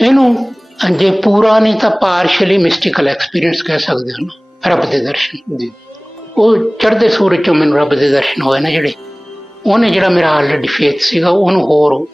ਇਹਨੂੰ ਜੇ ਪੂਰਾ ਨਹੀਂ ਤਾਂ ਪਾਰਸ਼ਲੀ ਮਿਸਟੀਕਲ ਐਕਸਪੀਰੀਅੰਸ ਕਹਿ ਸਕਦੇ ਹੋ ਰੱਬ ਦੇ ਦਰਸ਼ਨ। ਜੀ। ਉਹ ਚੜ੍ਹਦੇ ਸੂਰਜ ਚੋਂ ਮੈਨੂੰ ਰੱਬ ਦੇ ਦਰਸ਼ਨ ਹੋਏ ਨਾ ਜਿਹੜੇ। ਉਹਨੇ ਜਿਹੜਾ ਮੇਰਾ ਆਲਰੇਡੀ ਫੇਥ ਸੀਗਾ ਉਹਨੂੰ ਹੋਰ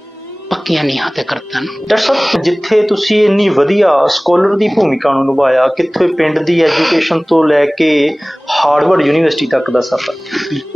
ਪੱਕੀਆਂ ਨੀਹਾਂ ਤੇ ਕਰਤਾ ਨਾ। ਸਾਹਿਬ ਜਿੱਥੇ ਤੁਸੀਂ ਇੰਨੀ ਵਧੀਆ ਸਕਾਲਰ ਦੀ ਭੂਮਿਕਾ ਨੂੰ ਨਿਭਾਇਆ ਕਿੱਥੇ ਪਿੰਡ ਦੀ ਐਜੂਕੇਸ਼ਨ ਤੋਂ ਲੈ ਕੇ ਹਾਰਵਰਡ ਯੂਨੀਵਰਸਿਟੀ ਤੱਕ ਦਾ ਸਫ਼ਰ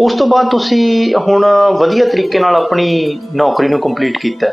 ਉਸ ਤੋਂ ਬਾਅਦ ਤੁਸੀਂ ਹੁਣ ਵਧੀਆ ਤਰੀਕੇ ਨਾਲ ਆਪਣੀ ਨੌਕਰੀ ਨੂੰ ਕੰਪਲੀਟ ਕੀਤਾ।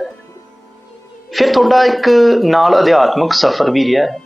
ਫਿਰ ਤੁਹਾਡਾ ਇੱਕ ਨਾਲ ਅਧਿਆਤਮਕ ਸਫ਼ਰ ਵੀ ਰਿਹਾ ਹੈ।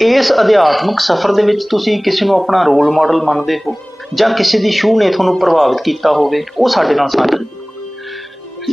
ਇਸ ਅਧਿਆਤਮਕ ਸਫ਼ਰ ਦੇ ਵਿੱਚ ਤੁਸੀਂ ਕਿਸੇ ਨੂੰ ਆਪਣਾ ਰੋਲ ਮਾਡਲ ਮੰਨਦੇ ਹੋ ਜਾਂ ਕਿਸੇ ਦੀ ਸ਼ੂ ਨੇ ਤੁਹਾਨੂੰ ਪ੍ਰਭਾਵਿਤ ਕੀਤਾ ਹੋਵੇ, ਉਹ ਸਾਡੇ ਨਾਲ ਸਾਂਝਾ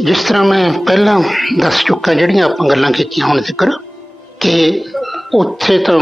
ਜਿਸ ਤਰ੍ਹਾਂ ਮੈਂ ਪਹਿਲਾਂ ਦੱਸ ਚੁੱਕਾ ਜਿਹੜੀਆਂ ਆਪਾਂ ਗੱਲਾਂ ਕੀਤੀਆਂ ਹੁਣ ਜ਼ਿਕਰ ਕਿ ਉੱਥੇ ਤਾਂ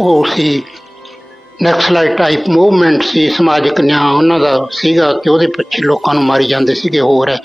ਉਹ ਸੀ ਨਕਸਲਾਈਟ ਟਾਈਪ ਮੂਵਮੈਂਟ ਸੀ, ਸਮਾਜਿਕ ਨਿਆਂ ਉਹਨਾਂ ਦਾ ਸੀਗਾ ਕਿ ਉਹਦੇ ਪਿੱਛੇ ਲੋਕਾਂ ਨੂੰ ਮਾਰੀ ਜਾਂਦੇ ਸੀਗੇ, ਹੋਰ ਹੈ।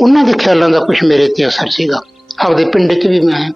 ਉਹਨਾਂ ਦੇ ਖਿਆਲਾਂ ਦਾ ਕੁਝ ਮੇਰੇ ਤੇ ਅਸਰ ਸੀਗਾ। ਆਪਦੇ ਪਿੰਡ 'ਚ ਵੀ ਮੈਂ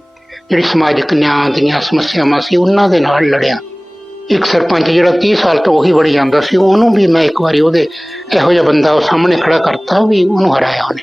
ਜਿਹੜੀ ਸਮਾਜਿਕ ਨਿਆਂ ਦੀਆਂ ਸਮੱਸਿਆਵਾਂ ਸੀ ਉਹਨਾਂ ਦੇ ਨਾਲ ਲੜਿਆ। ਇੱਕ ਸਰਪੰਚ ਜਿਹੜਾ 30 ਸਾਲ ਤੋਂ ਉਹੀ ਬੜੀ ਜਾਂਦਾ ਸੀ ਉਹਨੂੰ ਵੀ ਮੈਂ ਇੱਕ ਵਾਰੀ ਉਹਦੇ ਇਹੋ ਜਿਹਾ ਬੰਦਾ ਉਹ ਸਾਹਮਣੇ ਖੜਾ ਕਰਤਾ ਵੀ ਉਹਨੂੰ ਹਰਾਇਆ ਉਹਨੇ।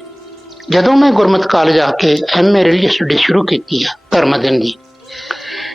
ਜਦੋਂ ਮੈਂ ਗੁਰਮਤਿ ਕਾਲਜ ਆ ਕੇ ਐਮਏ ਰਿਲੀਜੀਅਸ ਸਟੱਡੀ ਸ਼ੁਰੂ ਕੀਤੀ ਆ ਧਰਮ ਅਧਿਐਨ ਦੀ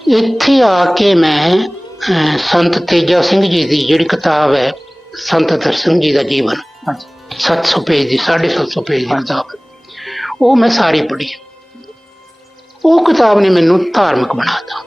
ਇੱਥੇ ਆ ਕੇ ਮੈਂ ਸੰਤ ਤੇਜਾ ਸਿੰਘ ਜੀ ਦੀ ਜਿਹੜੀ ਕਿਤਾਬ ਹੈ ਸੰਤ ਅਤਰ ਸਿੰਘ ਜੀ ਦਾ ਜੀਵਨ ਹਾਂਜੀ। 700 ਪੇਜ ਦੀ 750 ਪੇਜ ਦੀ ਕਿਤਾਬ ਉਹ ਮੈਂ ਸਾਰੀ ਪੜ੍ਹੀ। ਉਹ ਕਿਤਾਬ ਨੇ ਮੈਨੂੰ ਧਾਰਮਿਕ ਬਣਾਤਾ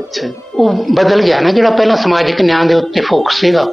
ਅੱਛਾ ਉਹ ਬਦਲ ਗਿਆ ਨਾ ਜਿਹੜਾ ਪਹਿਲਾਂ ਸਮਾਜਿਕ ਨਿਆਂ ਦੇ ਉੱਤੇ ਫੋਕਸ ਸੀਗਾ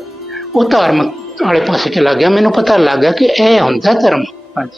ਉਹ ਧਾਰਮਿਕ ਵਾਲੇ ਪਾਸੇ ਚਲਾ ਗਿਆ। ਮੈਨੂੰ ਪਤਾ ਲੱਗ ਗਿਆ ਕਿ ਇਹ ਹੁੰਦਾ ਧਰਮ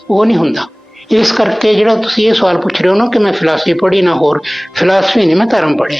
ਉਹ ਨਹੀਂ ਹੁੰਦਾ। ਇਸ ਕਰਕੇ ਜਿਹੜਾ ਤੁਸੀਂ ਇਹ ਸਵਾਲ ਪੁੱਛ ਰਹੇ ਹੋ ਨਾ ਕਿ ਮੈਂ ਫਿਲਾਸਫੀ ਪੜ੍ਹੀ ਨਾ ਹੋਰ ਫਿਲਾਸਫੀ ਨਹੀਂ ਮੈਂ ਧਰਮ ਪੜ੍ਹਿਆ।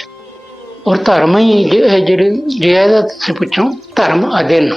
ਔਰ ਧਰਮ ਹੀ ਜਿਹੜੇ ਜੇ ਇਹਦਾ ਤੁਸੀਂ ਪੁੱਛੋ ਧਰਮ ਅਧਿਐਨ।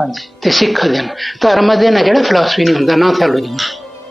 ਹਾਂਜੀ। ਤੇ ਸਿੱਖ ਅਧਿਐਨ। ਧਰਮ ਅਧਿਐਨ ਹੈ ਜਿਹੜਾ ਫਿਲਾਸਫੀ ਨਹੀਂ ਹੁੰਦਾ ਨਾ ਥਿਓਲੋਜੀ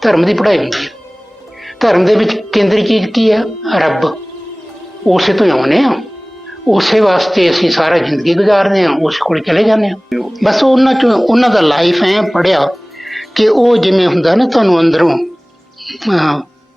ਧਰਮ ਦੀ ਪੜ੍ਹਾਈ ਹੁੰਦੀ ਹੈ। ਧਰਮ ਦੇ ਵਿੱਚ ਕੇਂਦਰੀ ਚੀਜ਼ ਕੀ ਹੈ ਰੱਬ। ਉਸੇ ਤੋਂ ਹੀ ਆਉਨੇ ਆ ਉਸੇ ਵਾਸਤੇ ਅਸੀਂ ਸਾਰਾ ਜ਼ਿੰਦਗੀ ਗੁਜ਼ਾਰਦੇ ਆ ਉਸ ਕੋਲ ਚਲੇ ਜਾਂਦੇ ਆ ਬਸ ਉਹਨਾਂ ਚ, ਉਹਨਾਂ ਦਾ ਲਾਈਫ ਐ ਪੜਿਆ ਕਿ ਉਹ ਜਿਵੇਂ ਹੁੰਦਾ ਨਾ ਤੁਹਾਨੂੰ ਅੰਦਰੋਂ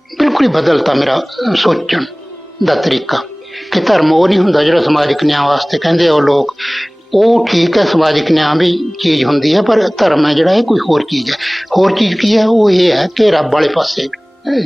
ਬਿਲਕੁਲ ਹੀ ਬਦਲਤਾ ਮੇਰਾ ਸੋਚਣ ਦਾ ਤਰੀਕਾ ਕਿ ਧਰਮ ਉਹ ਨਹੀਂ ਹੁੰਦਾ ਜਿਹੜਾ ਸਮਾਜਿਕ ਨਿਆਂ ਵਾਸਤੇ ਕਹਿੰਦੇ ਆ ਉਹ ਲੋਕ। ਉਹ ਠੀਕ ਹੈ ਸਮਾਜਿਕ ਨਿਆਂ ਵੀ ਚੀਜ਼ ਹੁੰਦੀ ਹੈ, ਪਰ ਧਰਮ ਹੈ ਜਿਹੜਾ, ਇਹ ਕੋਈ ਹੋਰ ਚੀਜ਼ ਹੈ। ਹੋਰ ਚੀਜ਼ ਕੀ ਹੈ? ਉਹ ਇਹ ਹੈ ਕਿ ਰੱਬ ਵਾਲੇ ਪਾਸੇ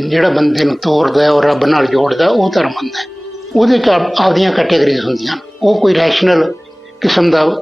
ਜਿਹੜਾ ਬੰਦੇ ਨੂੰ ਤੋਰਦਾ ਔਰ ਰੱਬ ਨਾਲ ਜੋੜਦਾ ਉਹ ਧਰਮ ਹੁੰਦਾ ਉਹਦੇ ਚ ਆਪ- ਆਪਦੀਆਂ ਕੈਟਾਗਰੀਜ਼ ਹੁੰਦੀਆਂ ਹਨ। ਉਹ ਕੋਈ ਰੈਸ਼ਨਲ ਕਿਸਮ ਦਾ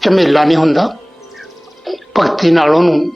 ਝਮੇਲਾ ਨਹੀਂ ਹੁੰਦਾ। ਭਗਤੀ ਨਾਲ ਉਹਨੂੰ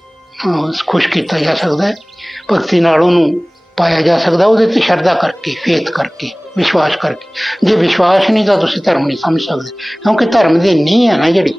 ਖੁਸ਼ ਕੀਤਾ ਜਾ ਸਕਦਾ ਹੈ। ਭਗਤੀ ਨਾਲ ਉਹਨੂੰ ਪਾਇਆ ਜਾ ਸਕਦਾ ਉਹਦੇ ਤੇ ਸ਼ਰਧਾ ਕਰਕੇ, ਫੇਥ ਕਰਕੇ, ਵਿਸ਼ਵਾਸ ਕਰਕੇ। ਜੇ ਵਿਸ਼ਵਾਸ ਨਹੀਂ ਤਾਂ ਤੁਸੀਂ ਧਰਮ ਨਹੀਂ ਸਮਝ ਸਕਦੇ। ਕਿਉਂਕਿ ਧਰਮ ਦੀ ਨੀਂਹ ਹੈ ਨਾ ਜਿਹੜੀ।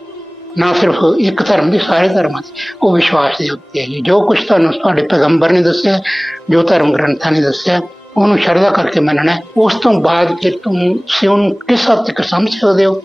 ਨਾ ਸਿਰਫ ਇੱਕ ਧਰਮ ਦੀ ਸਾਰੇ ਧਰਮਾਂ ਦੀ। ਉਹ ਵਿਸ਼ਵਾਸ ਦੇ ਉੱਤੇ ਹੈ ਜੀ। ਜੋ ਕੁਝ ਤੁਹਾਨੂੰ ਤੁਹਾਡੇ ਪੈਗੰਬਰ ਨੇ ਦੱਸਿਆ, ਜੋ ਧਰਮ ਗ੍ਰੰਥਾਂ ਨੇ ਦੱਸਿਆ, ਉਹਨੂੰ ਸ਼ਰਧਾ ਕਰਕੇ ਮੰਨਣਾ ਉਸ ਤੋਂ ਬਾਅਦ ਕਿ ਤੁਸੀਂ ਉਹਨੂੰ ਕਿਸ ਹੱਦ ਤੱਕ ਸਮਝ ਸਕਦੇ ਹੋ?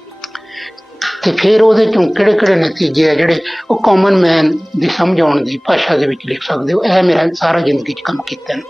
ਤੇ ਫਿਰ ਉਹਦੇ ਚੋਂ ਕਿਹੜੇ ਕਿਹੜੇ ਨਤੀਜੇ ਆ ਜਿਹੜੇ ਉਹ ਕਾਮਨ ਮੈਨ ਦੀ ਸਮਝ ਆਉਣ ਦੀ ਭਾਸ਼ਾ ਦੇ ਵਿੱਚ ਲਿਖ ਸਕਦੇ ਹੋ? ਇਹ ਮੇਰਾ ਸਾਰਾ ਜ਼ਿੰਦਗੀ 'ਚ ਕੰਮ ਕੀਤਾ ਹੈ।